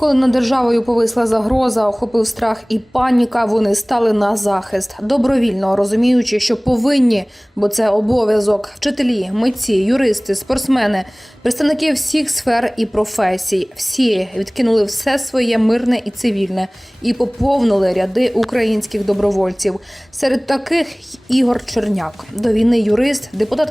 Коли над державою повисла загроза, охопив страх і паніка, вони стали на захист, добровільно розуміючи, що повинні, бо це обов'язок. Вчителі, митці, юристи, спортсмени, представники всіх сфер і професій. Всі відкинули все своє мирне і цивільне і поповнили ряди українських добровольців. Серед таких Ігор Черняк, до війни юрист, депутат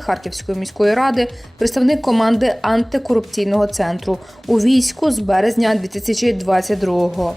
Харківської міської ради, представник команди антикорупційного центру у війську з березня 2022-го.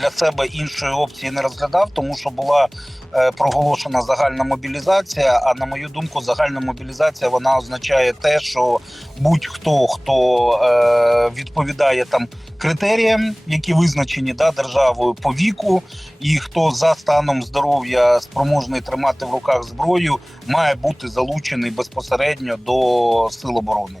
для себе іншої опції не розглядав, тому що була е, проголошена загальна мобілізація. А на мою думку, загальна мобілізація вона означає те, що будь-хто хто е, відповідає там критеріям, які визначені да, державою по віку, і хто за станом здоров'я спроможний тримати в руках зброю, має бути залучений безпосередньо до сил оборони.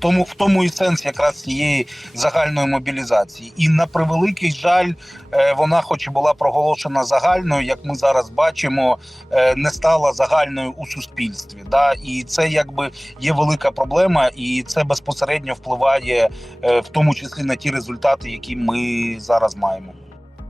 Тому в тому і сенс якраз цієї загальної мобілізації. І на превеликий жаль, е, вона, хоч і була проголошена загальною, як ми зараз бачимо, е, не стала загальною у суспільстві. Да? І це якби є велика проблема, і це безпосередньо впливає е, в тому числі на ті результати, які ми зараз маємо.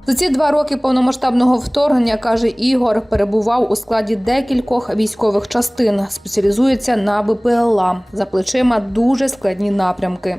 За ці два роки повномасштабного вторгнення, каже Ігор, перебував у складі декількох військових частин, спеціалізується на БПЛА. За плечима дуже складні напрямки.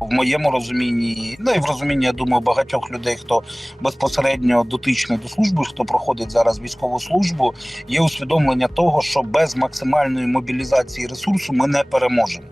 В моєму розумінні, ну і в розумінні, я думаю, багатьох людей, хто безпосередньо дотичний до служби, хто проходить зараз військову службу, є усвідомлення того, що без максимальної мобілізації ресурсу ми не переможемо.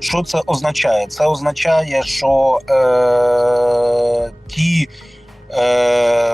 Що це означає? Це означає, що е, ті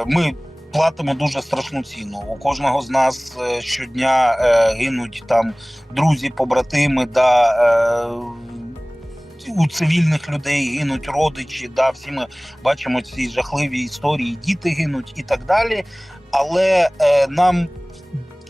ми. Платимо дуже страшну ціну. У кожного з нас е, щодня е, гинуть там друзі, побратими, да, е, у цивільних людей гинуть родичі. Да, всі ми бачимо ці жахливі історії, діти гинуть і так далі. Але е, нам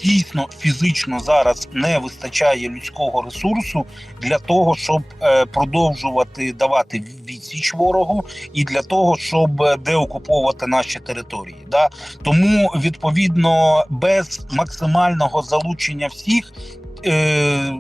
дійсно фізично зараз не вистачає людського ресурсу для того, щоб е, продовжувати давати відсіч ворогу, і для того, щоб е, деокуповувати наші території. Да? Тому відповідно без максимального залучення всіх. Е,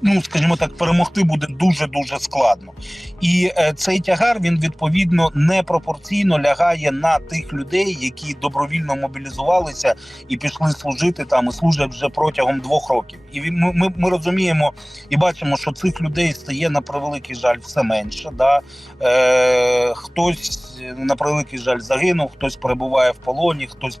Ну, скажімо так, перемогти буде дуже дуже складно, і е, цей тягар він відповідно непропорційно лягає на тих людей, які добровільно мобілізувалися і пішли служити там і служать вже протягом двох років. І ми, ми, ми розуміємо і бачимо, що цих людей стає на превеликий жаль все менше. Да? Е, хтось на превеликий жаль загинув, хтось перебуває в полоні, хтось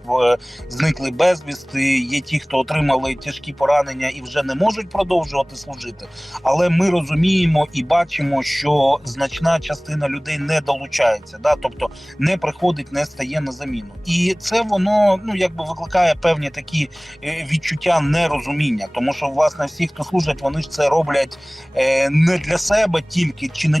е, зникли безвісти. Є ті, хто отримали тяжкі поранення і вже не можуть продовжувати служити. Але ми розуміємо і бачимо, що значна частина людей не долучається, да, тобто не приходить, не стає на заміну, і це воно ну якби викликає певні такі е, відчуття нерозуміння, тому що власне всі, хто служать, вони ж це роблять е, не для себе тільки чи не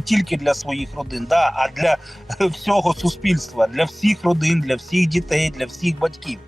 тільки для своїх родин, да, а для всього суспільства, для всіх родин, для всіх дітей, для всіх батьків.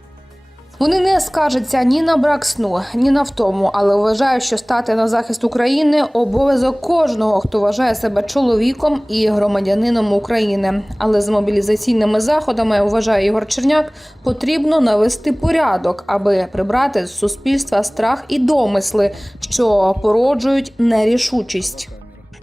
Вони не скаржаться ні на брак сну, ні на втому, але вважають, що стати на захист України обов'язок кожного, хто вважає себе чоловіком і громадянином України. Але з мобілізаційними заходами вважає Ігор Черняк, потрібно навести порядок, аби прибрати з суспільства страх і домисли, що породжують нерішучість.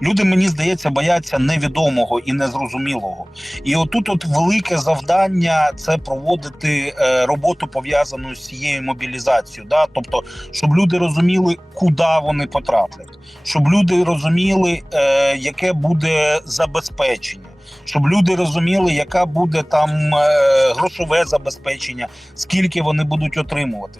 Люди, мені здається, бояться невідомого і незрозумілого. І отут от велике завдання це проводити е, роботу пов'язану з цією мобілізацією. Да? Тобто, щоб люди розуміли, куди вони потраплять, щоб люди розуміли, е, яке буде забезпечення. Щоб люди розуміли, яка буде там е, грошове забезпечення, скільки вони будуть отримувати,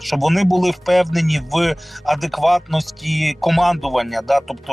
щоб вони були впевнені в адекватності командування, да, тобто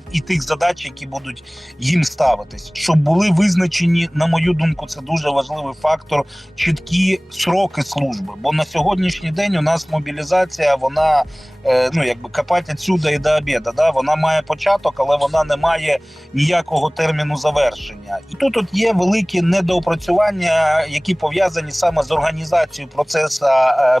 е, і тих задач, які будуть їм ставитись, щоб були визначені, на мою думку, це дуже важливий фактор. Чіткі сроки служби. Бо на сьогоднішній день у нас мобілізація, вона е, ну якби копати відсюди і до обіду. Да? Вона має початок, але вона не має ніякого терміну завершення. І тут от є великі недоопрацювання, які пов'язані саме з організацією процесу е,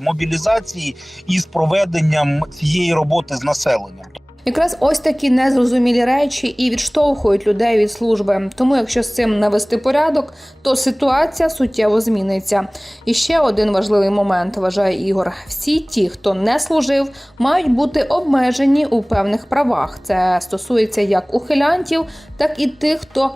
мобілізації і з проведенням цієї роботи з населенням. Якраз ось такі незрозумілі речі і відштовхують людей від служби. Тому, якщо з цим навести порядок, то ситуація суттєво зміниться. І ще один важливий момент вважає Ігор: всі ті, хто не служив, мають бути обмежені у певних правах. Це стосується як ухилянтів, так і тих, хто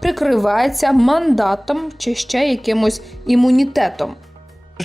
прикривається мандатом чи ще якимось імунітетом.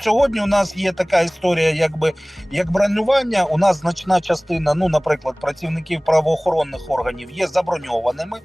Сьогодні у нас є така історія, якби як бронювання. У нас значна частина, ну, наприклад, працівників правоохоронних органів є заброньованими.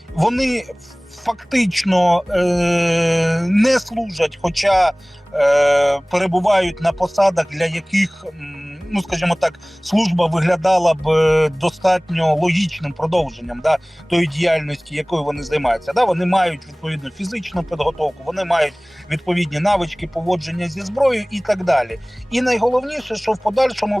Вони фактично е- не служать, хоча е- перебувають на посадах, для яких, м, ну скажімо так, служба виглядала б е, достатньо логічним продовженням да, тої діяльності, якою вони займаються. Да, вони мають відповідну фізичну підготовку, вони мають відповідні навички поводження зі зброєю і так далі. І найголовніше, що в подальшому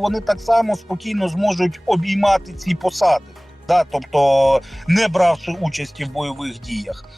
вони так само спокійно зможуть обіймати ці посади, да, тобто не бравши участі в бойових діях.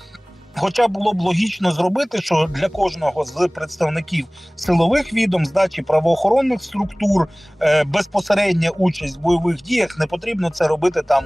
Хоча було б логічно зробити, що для кожного з представників силових відомств да, чи правоохоронних структур е, безпосередня участь в бойових діях не потрібно це робити там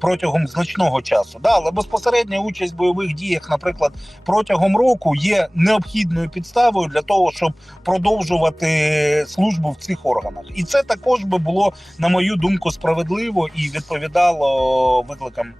протягом значного часу. Да, але безпосередня участь в бойових діях, наприклад, протягом року є необхідною підставою для того, щоб продовжувати службу в цих органах. І це також би було, на мою думку, справедливо і відповідало викликам,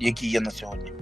які є на сьогодні.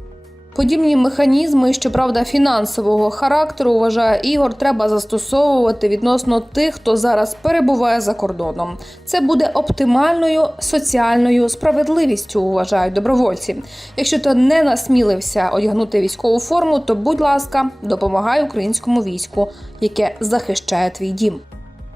Подібні механізми, щоправда, фінансового характеру, вважає Ігор, треба застосовувати відносно тих, хто зараз перебуває за кордоном. Це буде оптимальною соціальною справедливістю, вважають добровольці. Якщо ти не насмілився одягнути військову форму, то будь ласка, допомагай українському війську, яке захищає твій дім.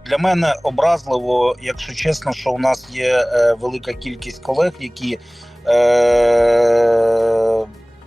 Для мене образливо, якщо чесно, що у нас є е, велика кількість колег, які е,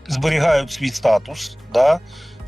зберігають свій статус да,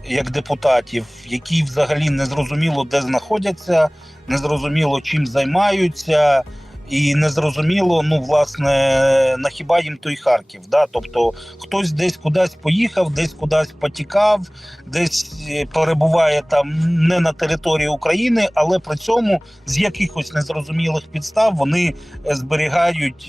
як депутатів, які взагалі не зрозуміло де знаходяться, не зрозуміло чим займаються. І незрозуміло, ну власне, на хіба їм той Харків. Да? Тобто хтось десь кудись поїхав, десь кудись потікав, десь е, перебуває там не на території України, але при цьому з якихось незрозумілих підстав вони е, зберігають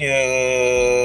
е,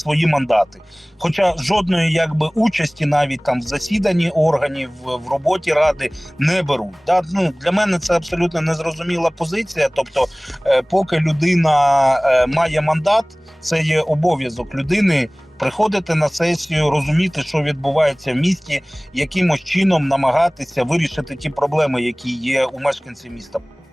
свої мандати. Хоча жодної якби участі навіть там в засіданні органів в роботі ради не беруть. Да? Ну, для мене це абсолютно незрозуміла позиція. Тобто, е, поки людина е, має мандат, це є обов'язок людини. Приходити на сесію, розуміти, що відбувається в місті, якимось чином намагатися вирішити ті проблеми, які є у мешканців міста.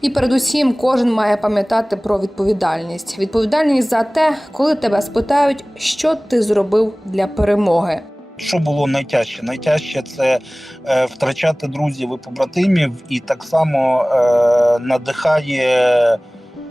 І передусім кожен має пам'ятати про відповідальність. Відповідальність за те, коли тебе спитають, що ти зробив для перемоги. Що було найтяжче? Найтяжче це е, втрачати друзів і побратимів, і так само е, надихає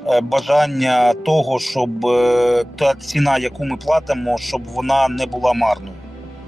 е, бажання того, щоб е, та ціна, яку ми платимо, щоб вона не була марною.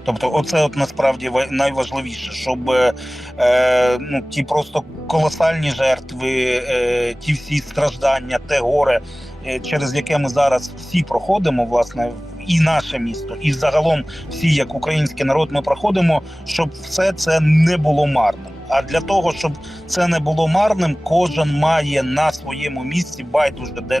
Тобто, оце от насправді ва- найважливіше, щоб е, е, ну, ті просто колосальні жертви, е, ті всі страждання, те горе, е, через яке ми зараз всі проходимо, власне, і наше місто, і загалом всі, як український народ, ми проходимо, щоб все це не було марним. А для того, щоб це не було марним, кожен має на своєму місці, байдуже де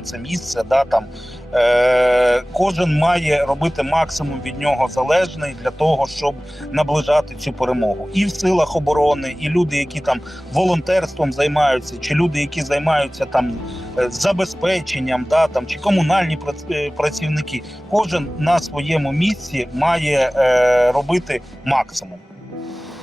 це місце, да там е, кожен має робити максимум від нього залежний для того, щоб наближати цю перемогу. І в силах оборони, і люди, які там волонтерством займаються, чи люди, які займаються там е, забезпеченням, да там чи комунальні е, працівники, кожен на своєму місці має е, робити максимум.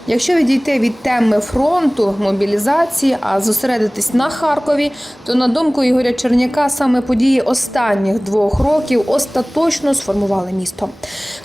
Якщо відійти від теми фронту, мобілізації, а зосередитись на Харкові, то на думку Ігоря Черняка саме події останніх двох років остаточно сформували місто.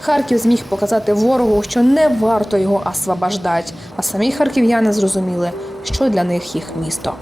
Харків зміг показати ворогу, що не варто його освобождати, а самі харків'яни зрозуміли, що для них їх місто.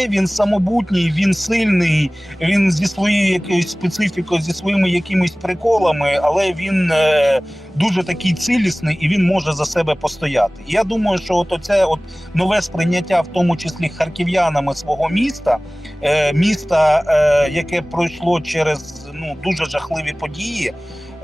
Він самобутній, він сильний, він зі своєю якоюсь специфікою, зі своїми якимись приколами, але він е, дуже такий цілісний і він може за себе постояти. Я думаю, що от оце от нове сприйняття, в тому числі харків'янами свого міста, е, міста, е, яке пройшло через ну дуже жахливі події.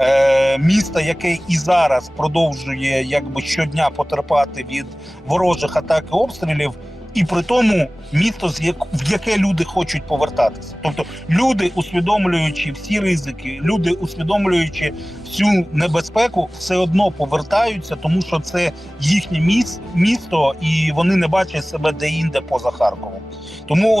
Е, міста, яке і зараз продовжує якби щодня потерпати від ворожих атак і обстрілів, і при тому місто, в яке люди хочуть повертатися. Тобто люди, усвідомлюючи всі ризики, люди усвідомлюючи всю небезпеку, все одно повертаються, тому що це їхнє міс- місто, і вони не бачать себе де-інде поза Харковом. Тому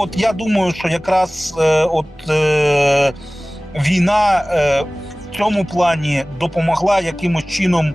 от я думаю, що якраз е, от е, війна е, в цьому плані допомогла якимось чином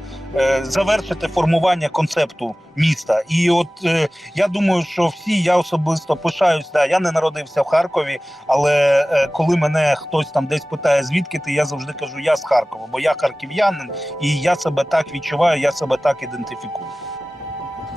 завершити формування концепту міста. І от е, я думаю, що всі я особисто пишаюсь. Да, я не народився в Харкові, але е, коли мене хтось там десь питає, звідки ти, я завжди кажу, я з Харкова, бо я харків'янин, і я себе так відчуваю, я себе так ідентифікую.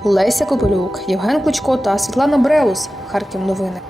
Леся Копилюк, Євген Кличко та Світлана Бреус. Харків новини.